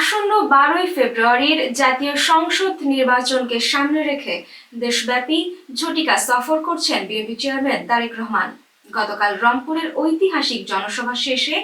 আসন্ন বারোই ফেব্রুয়ারির জাতীয় সংসদ নির্বাচনকে সামনে রেখে দেশব্যাপী ঝটিকা সফর করছেন বিএনপি চেয়ারম্যান তারেক রহমান। গতকাল রংপুরের ঐতিহাসিক জনসভা শেষে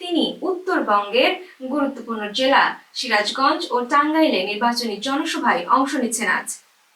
তিনি উত্তরবঙ্গের গুরুত্বপূর্ণ জেলা সিরাজগঞ্জ ও টাঙ্গাইলে নির্বাচনী জনসভায় অংশ নিচ্ছেন আজ।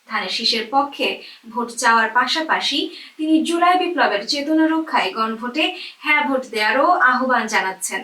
ধানের শীষের পক্ষে ভোট চাওয়ার পাশাপাশি তিনি জুলাই বিপ্লবের চেতনা রক্ষায় গণভোটে হ্যাঁ ভোট দেওয়ারও আহ্বান জানাচ্ছেন।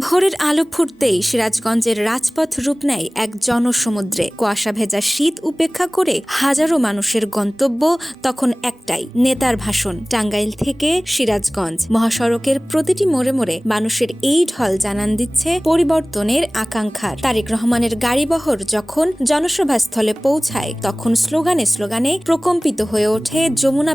ভোরের আলো ফুটতেই সিরাজগঞ্জের রাজপথ রূপ নেয় এক জনসমুদ্রে। কুয়াশা ভেজা শীত উপেক্ষা করে হাজারো মানুষের গন্তব্য তখন একটাই, নেতার ভাষণ। টাঙ্গাইল থেকে সিরাজগঞ্জ। মহাসড়কের প্রতিটি মোড়ে মোড়ে মানুষের এই ঢল জানান দিচ্ছে পরিবর্তনের আকাঙ্ক্ষার তারেক রহমানের গাড়িবহর যখন জনসভাস্থলে পৌঁছায়, তখন স্লোগানে স্লোগানে প্রকম্পিত হয়ে ওঠে যমুনা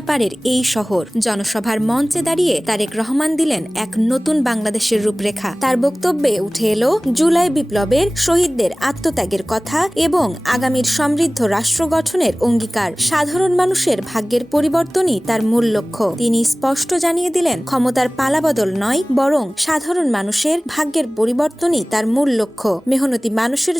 পাড়ের এই শহর। জনসভার মঞ্চে দাঁড়িয়ে তারেক রহমান দিলেন এক নতুন বাংলাদেশের রূপরেখা। তার বক্তব্যে উঠে এলো জুলাই বিপ্লবের শহীদদের আত্মত্যাগের কথা এবং আগামীর সমৃদ্ধ রাষ্ট্র গঠনের অঙ্গীকার। সাধারণ মানুষের ভাগ্যের পরিবর্তনই তার মূল লক্ষ্য। তিনি স্পষ্ট জানিয়ে দিলেন, ক্ষমতার পালাবদল নয়, বরং সাধারণ মানুষের ভাগ্যের পরিবর্তনই তার মূল লক্ষ্য। মেহনতি মানুষের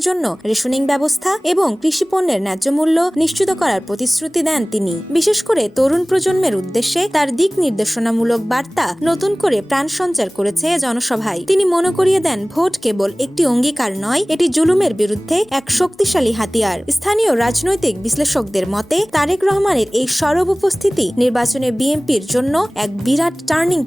জন্য রেশনিং ব্যবস্থা এবং কৃষি পণ্যের ন্যায্য মূল্য নিশ্চিত করার প্রতিশ্রুতি দেন তিনি। বিশেষ করে তরুণ প্রজন্মের উদ্দেশ্যে তার দিক নির্দেশনামূলক বার্তা নতুন করে প্রাণ সঞ্চার করেছে জনসভায়। তিনি মনে করিয়ে দেন। ভোট কেবল একটি অঙ্গীকার নয়, এটি জুলুমের বিরুদ্ধে এক শক্তিশালী হাতিয়ার। স্থানীয় রাজনৈতিক বিশ্লেষকদের মতে, তারেক রহমানের এই সরব উপস্থিতি নির্বাচনে বিএনপির জন্য এক বিরাট টার্নিং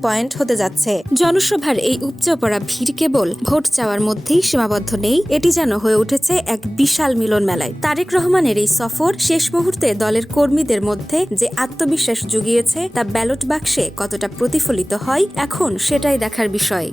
পয়েন্ট হতে যাচ্ছে। জনসভার এই উপচে পড়া ভিড় কেবল ভোট চাওয়ার মধ্যেই সীমাবদ্ধ নেই, এটি যেন হয়ে উঠেছে এক বিশাল মিলন মেলায় তারেক রহমানের এই সফর শেষ মুহূর্তে দলের কর্মীদের মধ্যে যে আত্মবিশ্বাস জুগিয়েছে, তা ব্যালট বাক্সে কতটা প্রতিফলিত হয়, এখন সেটাই দেখার বিষয়।